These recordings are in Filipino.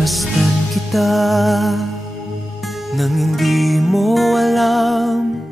Pinagmasdan kita Nang hindi mo alam.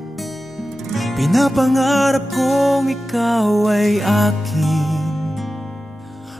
Pinapangarap kong ikaw ay akin.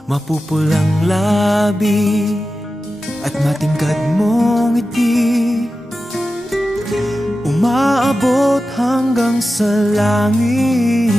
Mapupulang labi At matingkad mong ngiti. Umaabot hanggang sa langit.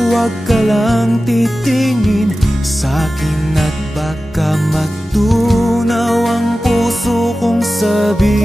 Huwag ka lang titingin sa akin at baka matunaw ang puso kong sabihin.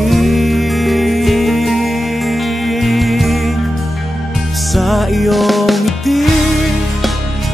Sa iyong ngiti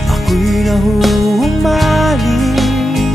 ako'y nahuhumaling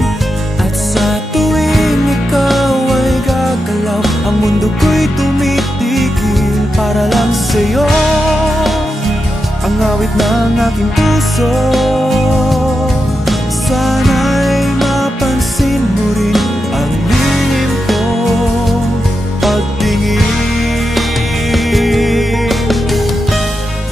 At sa tuwing ikaw ay gagalaw Ang mundo ko'y tumitigil para lang sa'yo. Ang awit ng aking puso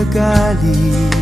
magagalit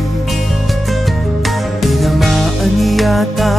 Tinamaan yata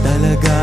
talaga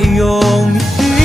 iyong ngiti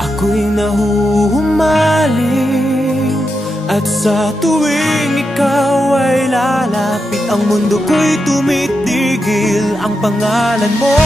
Ako'y nahuhumaling. At sa tuwing ikaw ay lalapit Ang mundo ko'y tumitigil. Ang pangalan mo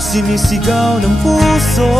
Sinisigaw ng puso.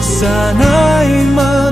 Sana'y madama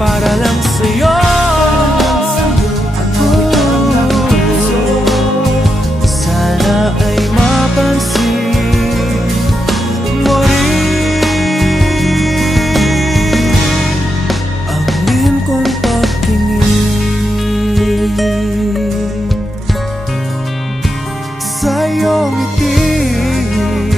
Para lang